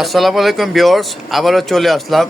আসসালামু আলাইকুম বিয়র্স আবারও চলে আসলাম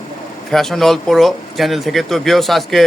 ফ্যাশন অল প্রো চ্যানেল থেকে। তো বিয়র্স আজকে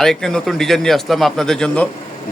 আরেকটি নতুন ডিজাইন নিয়ে আসলাম আপনাদের জন্য।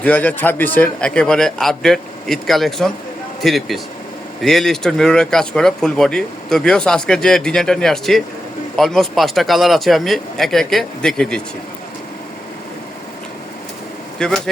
দু হাজার ছাব্বিশের একেবারে update Eid collection three piece real stone মিররের কাজ করা ফুল বডি তো বিয়র্স আজকের যে ডিজাইনটা নিয়ে আসছি অলমোস্ট পাঁচটা কালার আছে আমি একে একে দেখে দিচ্ছি।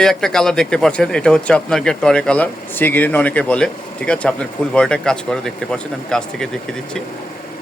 এই একটা কালার দেখতে পাচ্ছেন, এটা হচ্ছে আপনার গিয়ে টরে কালার সি গ্রিন অনেকে বলে, ঠিক আছে? আপনার ফুল বডিটা কাজ করা দেখতে পাচ্ছেন, আমি কাছ থেকে দেখিয়ে দিচ্ছি।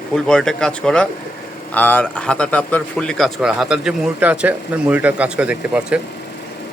ফুল বডিটা কাজ করা, আর হাতাটা আপনার ফুললি কাজ করা। হাতার যে মুহুরিটা আছে, আপনার মুহুরিটা কাজ করা দেখতে পাচ্ছেন।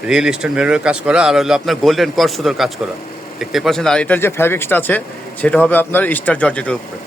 রিয়েল স্টোন মেরোর কাজ করা, আর হলো আপনার গোল্ডেন কর সুতোর কাজ করা। দেখতে পাচ্ছেন? আর এটার যে ফ্যাব্রিক্সটা আছে, সেটা হবে আপনার স্টার জর্জেটের উপরে।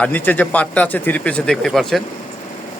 আর নিচে যে পাটটা আছে থ্রি পিসে দেখতে পাচ্ছেন?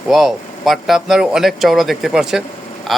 ওয়াও পাটটা আপনার অনেক চওড়া দেখতে পাচ্ছেন,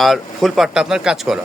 আর ফুল পাটটা আপনার কাজ করা।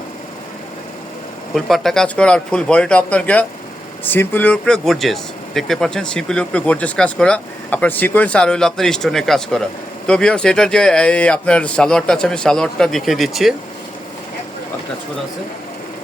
ফুল পাটটা কাজ করা আর ফুল বডিটা আপনার গিয়া সিম্পলের উপরে গর্জেস দেখতে পাচ্ছেন সিম্পলের উপরে গর্জেস কাজ করা। আপনার সিকোয়েন্স আর হইল আপনার স্টোনের কাজ করা। তো বিয়স এটার যে এই আপনার সালোয়ারটা আছে আমি সালোয়ারটা দেখিয়ে দিচ্ছি। কাজ করা আছে।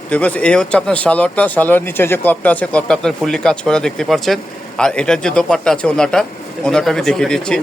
তো বিয়স এই হচ্ছে আপনার সালোয়ারটা। সালোয়ার নিচে যে কপটা আছে কপটা আপনার ফুললি কাজ করা দেখতে পাচ্ছেন। আর এটার যে দোপাট্টা আছে ওনাটা ওনাটা আমি দেখিয়ে দিচ্ছি।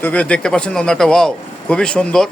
তো দেখতে পাচ্ছেন ওনাটা ওয়াও খুবই সুন্দর।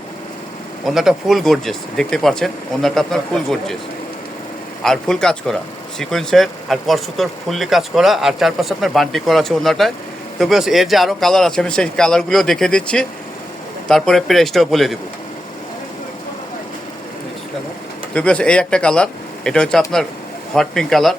ওনাটা ফুল গর্জেস দেখতে পাচ্ছেন? ওনাটা আপনার ফুল গর্জেস আর ফুল কাজ করা সিকোয়েন্সের আর করসুতোর ফুললি কাজ করা, আর চারপাশে আপনার বান্টি করা আছে ওনাটায়। তো বেশ, এর যে আরও কালার আছে, আমি সেই কালারগুলো দেখে দিচ্ছি। তারপরে প্রাইসটাও বলে দেবো। তো বেশ, এই একটা কালার এটা হচ্ছে আপনার হট পিঙ্ক কালার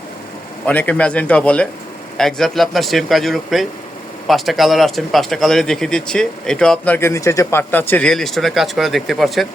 অনেকে ম্যাজেন্টাও বলে। একজাক্টলি আপনার সেম কাজের উপরেই। পাঁচটা কালার আসছে আমি পাঁচটা কালারে দেখিয়ে দিচ্ছি। এটাও আপনার নিচে যে পাটটা আছে রিয়েল স্টোনের কাজ করা দেখতে পাচ্ছেন।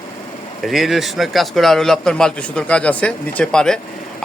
রিয়েল স্টোনের কাজ করা আর হলো আপনার মাল্টি সুতোর কাজ আছে নিচে পারে।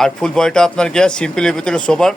আর ফুল বয়টা আপনার গিয়ে সিম্পলের ভিতরে সোবার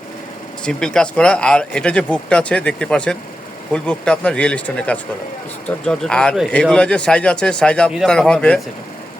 সিম্পল কাজ করা। আর এটা যে বুকটা আছে দেখতে পাচ্ছেন ফুল বুকটা আপনার রিয়েল স্টোনের কাজ করা। আর এগুলো যে সাইজ আছে সাইজ আপনার হবে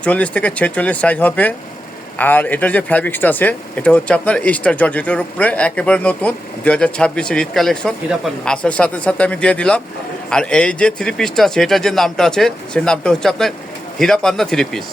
চল্লিশ থেকে ছেচল্লিশ সাইজ হবে। আর এটার যে ফ্যাব্রিক্সটা আছে এটা হচ্ছে আপনার স্টার জর্জেটের উপরে একেবারে নতুন দু হাজার ছাব্বিশের ঈদ কালেকশন। আসার সাথে সাথে আমি দিয়ে দিলাম। আর এই যে থ্রি পিসটা আছে এটার যে নামটা আছে সেই নামটা হচ্ছে আপনার হীরা পান্না থ্রি পিস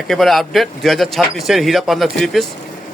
একেবারে আপডেট দু হাজার ছাব্বিশের হীরা পান্না থ্রি পিস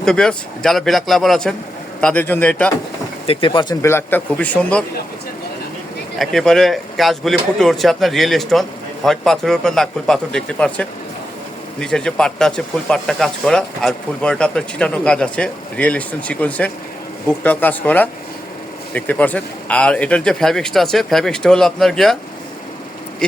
তো বেশ যারা ব্ল্যাক লাভার আছেন তাদের জন্য এটা দেখতে পাচ্ছেন ব্ল্যাকটা খুবই সুন্দর। একেবারে কাজগুলি ফুটে উঠছে আপনার রিয়েল স্টোন হোয়াইট পাথরের উপর নাগপুর পাথর দেখতে পাচ্ছেন। নিচের যে পাটটা আছে ফুল পাটটা কাজ করা। আর ফুল বড়টা আপনার চিটানো কাজ আছে রিয়েল স্টোন সিকোয়েন্সের বুকটাও কাজ করা। দেখতে পাচ্ছেন? আর এটার যে ফ্যাব্রিক্সটা আছে ফ্যাব্রিক্সটা হলো আপনার গিয়া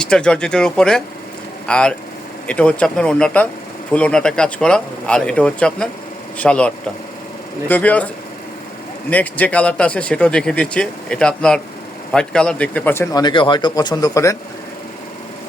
স্টার জর্জেটের উপরে। আর এটা হচ্ছে আপনার ওড়নাটা ফুল ওড়নাটা কাজ করা। আর এটা হচ্ছে আপনার সালোয়ারটা। তো নেক্সট যে কালারটা আছে সেটাও দেখে দিচ্ছি। এটা আপনার হোয়াইট কালার দেখতে পাচ্ছেন। অনেকে হোয়াইটও পছন্দ করেন।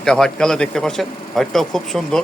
এটা হোয়াইট কালার দেখতে পাচ্ছেন। হোয়াইটটাও খুব সুন্দর।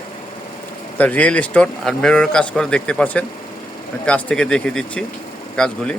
তার রিয়েল স্টোন আর মেরোর কাজ করা দেখতে পাচ্ছেন। আমি কাছ থেকে দেখিয়ে দিচ্ছি কাজগুলি।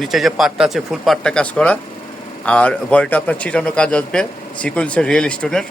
নিচে যে পাটটা আছে, ফুল পাটটা কাজ করা। আর বডিটা আপনার ছিটানো কাজ আসবে সিকোয়েন্সের রিয়েল স্টোনের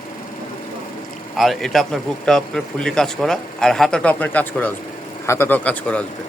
আর এটা আপনার বুকটা আপনার ফুললি কাজ করা। আর হাতাটা আপনার কাজ করা আসবে। হাতাটাও কাজ করা আসবে।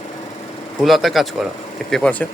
ফুল হাতা কাজ করা, দেখতে পাচ্ছেন?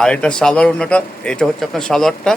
আর এটা সালোয়ার অন্যটা এটা হচ্ছে আপনার সালোয়ারটা।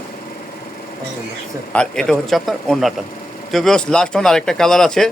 আর এটা হচ্ছে আপনার ওড়নাটা তো বিকজ লাস্ট ওন আরেকটা কালার আছে।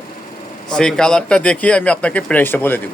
সেই কালারটা দেখিয়ে আমি আপনাকে প্রাইসটা বলে দিব।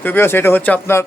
তো বিকজ এটা হচ্ছে আপনার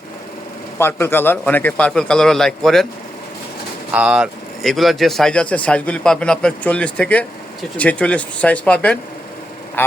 পার্পল কালার অনেকে পার্পল কালারও লাইক করেন। আর এগুলোর যে সাইজ আছে সাইজগুলি পাবেন আপনার চল্লিশ থেকে ছেচল্লিশ। সাইজ পাবেন।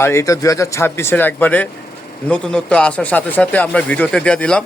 আর এটা দু হাজার ছাব্বিশের একবারে নতুনত্ব আসার সাথে সাথে আমরা ভিডিওতে দিয়ে দিলাম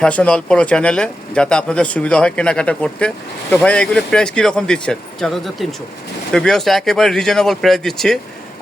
ফ্যাশন অল্পরো চ্যানেলে যাতে আপনাদের সুবিধা হয় কেনাকাটা করতে। তো ভাই এগুলো প্রাইস কীরকম দিচ্ছেন? চার হাজার তিনশো। তো বিয়স একেবারে রিজনেবল প্রাইস দিচ্ছি।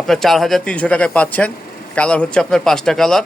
আপনার চার হাজার তিনশো টাকায় পাচ্ছেন। কালার হচ্ছে আপনার পাঁচটা কালার।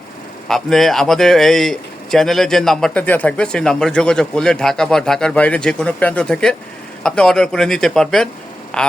আপনি আমাদের এই চ্যানেলে যে নাম্বারটা দেওয়া থাকবে, সেই নাম্বারে যোগাযোগ করলে ঢাকা বা ঢাকার বাইরে যে কোনো প্রান্ত থেকে আপনি অর্ডার করে নিতে পারবেন।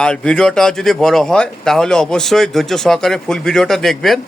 আর ভিডিওটা যদি বড় হয়, তাহলে অবশ্যই ধৈর্য সহকারে ফুল ভিডিওটা দেখবেন।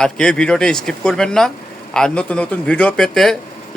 আর কেউ ভিডিওটা স্কিপ করবেন না। আর নতুন নতুন ভিডিও পেতে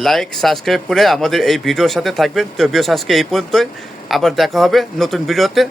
লাইক সাবস্ক্রাইব করে আমাদের এই ভিডিওর সাথে থাকবেন। তো বিয়স আজকে এই পর্যন্তই। আবার দেখা হবে নতুন ভিডিওতে।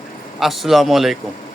আসসালামু আলাইকুম।